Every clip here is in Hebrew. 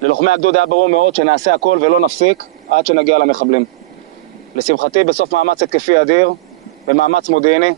ללוחמי הגדוד היה ברור מאוד שנעשה הכל ולא נפסיק עד שנגיע למחבלים. לשמחתי, בסוף מאמץ התקפי אדיר, במאמץ מודיעיני,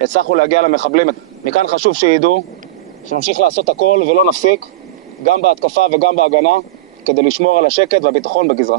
הצלחנו להגיע למחבלים. מכאן חשוב שידעו שנמשיך לעשות הכל ולא נפסיק, גם בהתקפה וגם בהגנה, כדי לשמור על השקט והביטחון בגזרה.